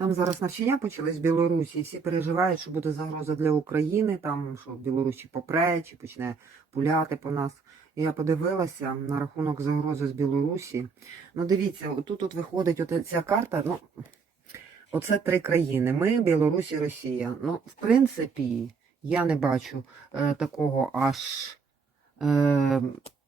Там зараз навчання почались в Білорусі, і всі переживають, що буде загроза для України, там що Білорусі попре, чи почне пуляти по нас. І я подивилася на рахунок загрози з Білорусі. Ну, дивіться, тут от виходить от ця карта. Ну, оце три країни: ми, Білорусь і Росія. Ну, в принципі, я не бачу е, такого аж. Е,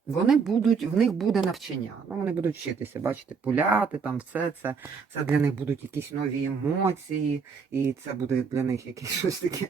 вони будуть, в них буде навчання. Ну, вони будуть вчитися, бачите, пуляти, там все це. Це для них будуть якісь нові емоції, і це буде для них якесь щось таке.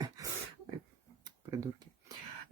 Придурки.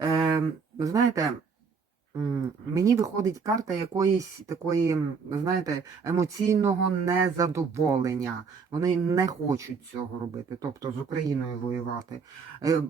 Е, ви знаєте, мені виходить карта якоїсь такої, знаєте, емоційного незадоволення. Вони не хочуть цього робити, тобто з Україною воювати. Е,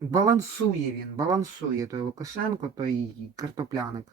балансує він, балансує той Лукашенко, той картопляник.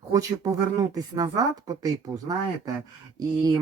Хоче повернутись назад по типу, знаєте, і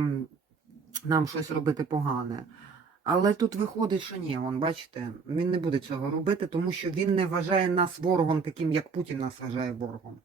нам щось робити погане. Але тут виходить, що ні, вон, бачите, він не буде цього робити, тому що він не вважає нас ворогом таким, як Путін нас вважає ворогом.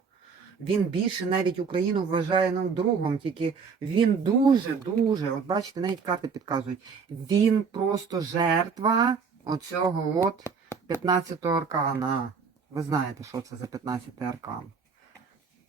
Він більше навіть Україну вважає нам другом, тільки він дуже, дуже, от бачите, навіть карти підказують, він просто жертва оцього от 15-го аркана. Ви знаєте, що це за 15-й аркан.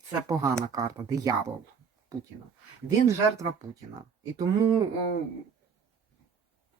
Це погана карта, диявол Путіна. Він жертва Путіна. І тому о,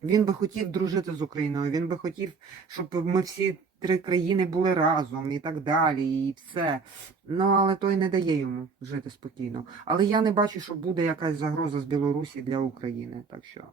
він би хотів дружити з Україною, він би хотів, щоб ми всі три країни були разом і так далі, і все. Ну, але той не дає йому жити спокійно. Але я не бачу, що буде якась загроза з Білорусі для України. Так що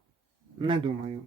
не думаю.